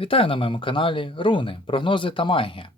Вітаю на моєму каналі Руни, прогнози та магія.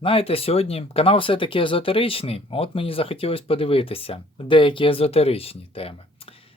Знаєте, сьогодні канал все-таки езотеричний, от мені захотілося подивитися деякі езотеричні теми.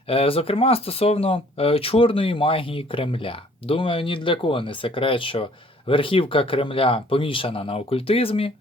Е, Зокрема, стосовно е, чорної магії Кремля. Думаю, ні для кого не секрет, що верхівка Кремля помішана на окультизмі,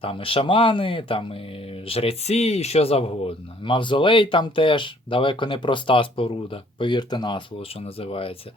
там і шамани, там і жреці, і що завгодно. Мавзолей там теж далеко не проста споруда, повірте на слово, що називається.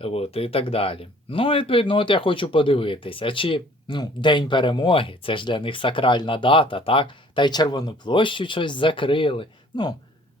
От, і так далі. Ну, відповідно, от я хочу подивитися, чи ну, День перемоги, це ж для них сакральна дата, так? Та й Червону площу щось закрили. Ну,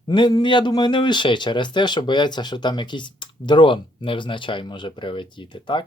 не, я думаю, не лише через те, що бояться, що там якийсь дрон невзначай може прилетіти, так?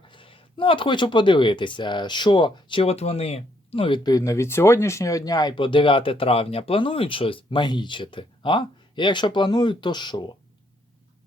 Ну, от хочу подивитися, що, чи от вони, ну, відповідно, від сьогоднішнього дня і по 9 травня планують щось магічити, а? І якщо планують, то що?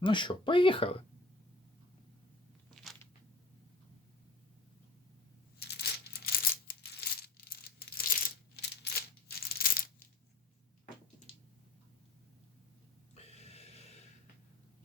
Ну що, поїхали.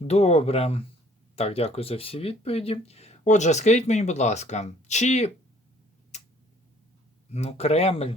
Добре. Так, дякую за всі відповіді. Отже, скажіть мені, будь ласка, чи. Ну, Кремль.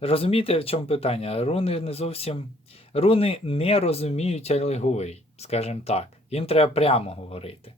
Розумієте, в чому питання? Руни не зовсім. Руни не розуміють алегорій, скажімо так. Їм треба прямо говорити.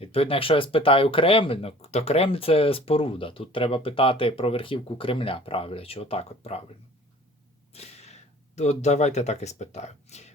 Відповідно, якщо я спитаю Кремль, ну, то Кремль це споруда. Тут треба питати про верхівку Кремля правлячу. Отак от правильно. От давайте так і спитаю.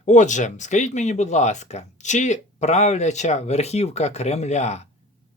Отже, скажіть мені, будь ласка, чи правляча верхівка Кремля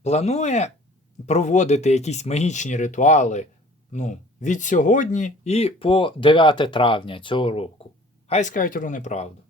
планує проводити якісь магічні ритуали ну, від сьогодні і по 9 травня цього року? Хай скажуть руни правду.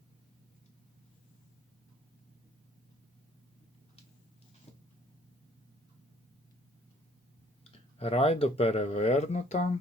Райдо перевернута.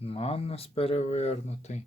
Маннус перевернутий.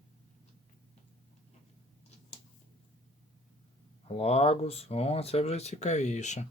Лагус. О, це вже цікавіше.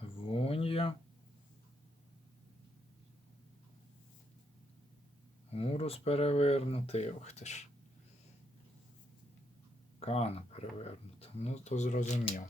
Вунья. Урус перевернутий. Ох ти ж. Кана перевернута. Ну, то зрозуміло.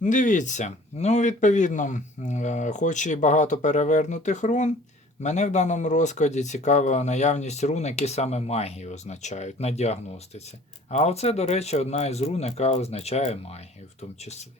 Дивіться, ну, відповідно, е, хоч і багато перевернутих рун, мене в даному розкладі цікавила наявність рун, які саме магію означають на діагностиці. А оце, до речі, одна із рун, яка означає магію в тому числі.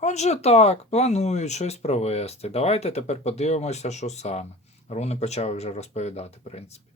Отже, так, планують щось провести. Давайте тепер подивимося, що саме. Руни почали вже розповідати, в принципі.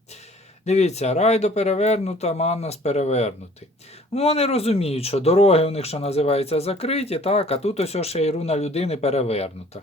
Дивіться, райдо перевернута, маннас перевернутий. Ну, Вони розуміють, що дороги у них, що називається, закриті, так, а тут ось ще й руна людини перевернута.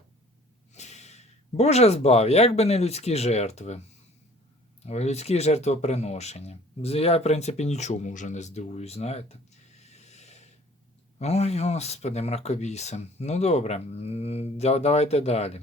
Боже збав, як би не людські жертви. Людські жертвоприношення. Я, в принципі, нічому вже не здивуюсь, знаєте. Ой, господи, мракобіси. Ну добре, давайте далі.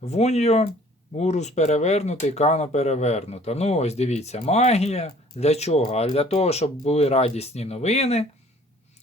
Вуньо, урус перевернутий, кано перевернута. Ну, ось дивіться, магія. Для чого? А для того, щоб були радісні новини.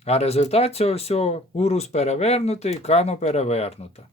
А результат цього всього урус перевернутий, кано перевернута.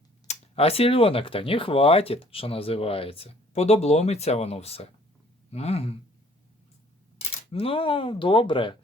А сільонок-то не хватить, що називається. Подобломиться воно все. Угу. Ну, добре.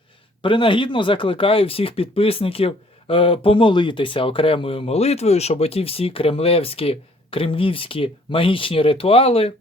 Принагідно закликаю всіх підписників е, помолитися окремою молитвою, щоб оті всі кремлевські, кремлівські магічні ритуали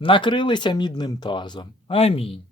накрилися мідним тазом. Амінь.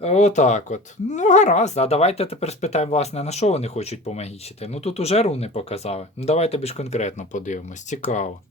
Отак от. Ну, гаразд. А давайте тепер спитаємо, власне, на що вони хочуть помагічити. Ну тут уже руни показали. Ну, давайте більш конкретно подивимось. Цікаво.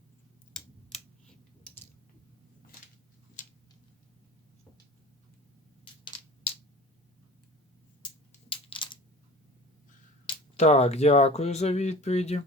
Так, дякую за відповіді.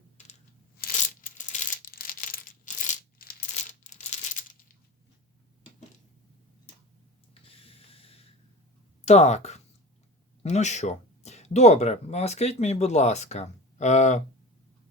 Так. Ну що? Добре, скажіть мені, будь ласка, е,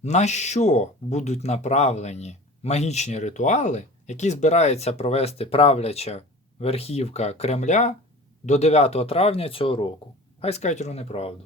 на що будуть направлені магічні ритуали, які збирається провести правляча верхівка Кремля до 9 травня цього року? Хай скажуть руни правду.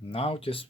Наутіс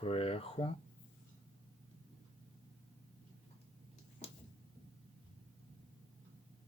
Феху.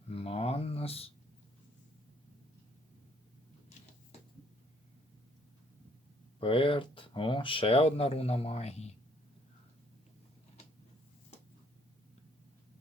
Маннас. Перт. О, ще одна руна магії.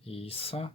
Іса.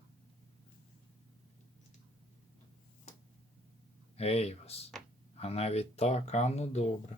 Ейвас. А навіть так, а ну добре.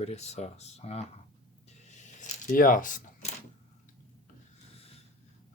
Торісас. Ага. Ясно.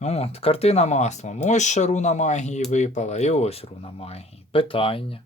От, картина маслом. Ось ще руна магії випала, і ось руна магії. Питання.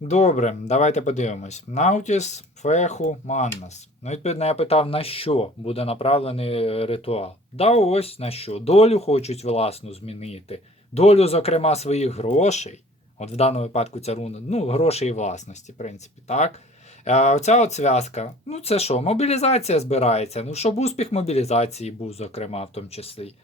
Добре, давайте подивимось. Наутіс, Феху, Маннас. Ну, відповідно, я питав, на що буде направлений ритуал. Да ось на що. Долю хочуть власну змінити. Долю, зокрема, своїх грошей. От в даному випадку ця руна, ну, грошей і власності, в принципі, так. Оця от зв'язка, ну це що, мобілізація збирається. Ну, щоб успіх мобілізації був, зокрема, в тому числі.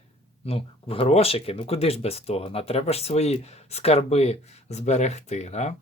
Ну, грошики, ну куди ж без того? На треба ж свої скарби зберегти. Да?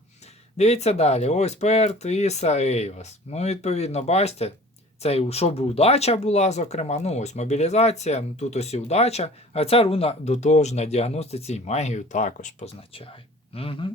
Дивіться далі. Ось Перт, Іса, Ейвас. Ну, відповідно, бачите, це щоб удача була, зокрема. Ну, ось мобілізація, ну, тут ось і удача. А ця руна до того ж на діагностиці і магію також позначає. Угу.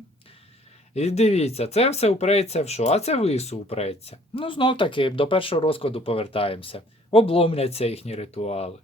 І дивіться, це все упреться в що? А це вису упреться. Ну, знов таки, до першого розкладу повертаємося. Обломляться їхні ритуали.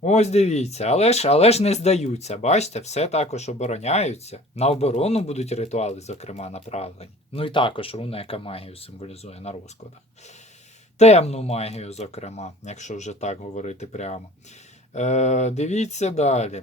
Ось дивіться, але ж, але ж не здаються, бачите, все також обороняються. На оборону будуть ритуали, зокрема, направлені. Ну і також руна, яка магію символізує на розкладах. Темну магію, зокрема, якщо вже так говорити прямо. Е, Дивіться далі.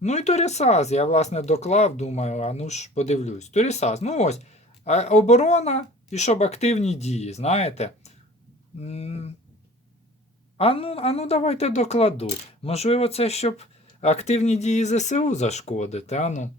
Ну і Торісаз, я, власне, доклав, думаю, а ну ж подивлюсь. Торісаз, ну ось. а, Оборона і щоб активні дії, знаєте. А ну, а ну давайте докладу. Можливо, це щоб активні дії ЗСУ зашкодити, а ну.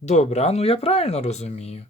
Добре, а ну я правильно розумію.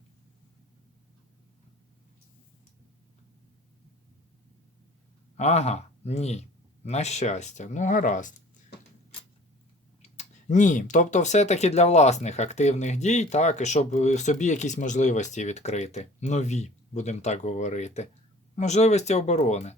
Ага, ні. На щастя. Ну, гаразд. Ні, тобто все-таки для власних активних дій, так, і щоб е, собі якісь можливості відкрити. Нові, будемо так говорити. Можливості оборони.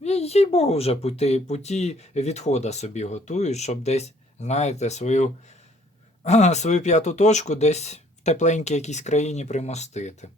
Їй, Богу, вже путі, путі відхода собі готують, щоб десь, знаєте, свою, свою п'яту точку десь в тепленькій якійсь країні примостити.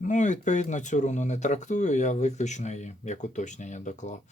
Ну, відповідно, цю руну не трактую, я виключно її як уточнення доклав.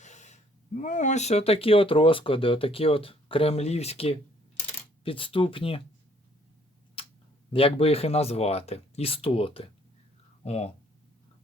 Ну, ось отакі от розклади, отакі от кремлівські підступні, як би їх і назвати, істоти. О.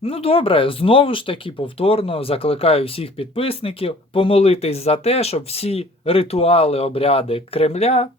Ну, добре, знову ж таки, повторно закликаю всіх підписників помолитись за те, щоб всі ритуали, обряди Кремля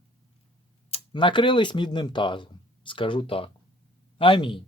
накрились мідним тазом. Скажу так. Амінь.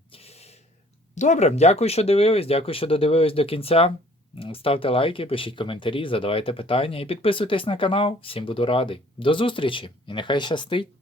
Добре, дякую, що дивились, дякую, що додивились до кінця. Ставте лайки, пишіть коментарі, задавайте питання і підписуйтесь на канал. Всім буду радий. До зустрічі і нехай щастить!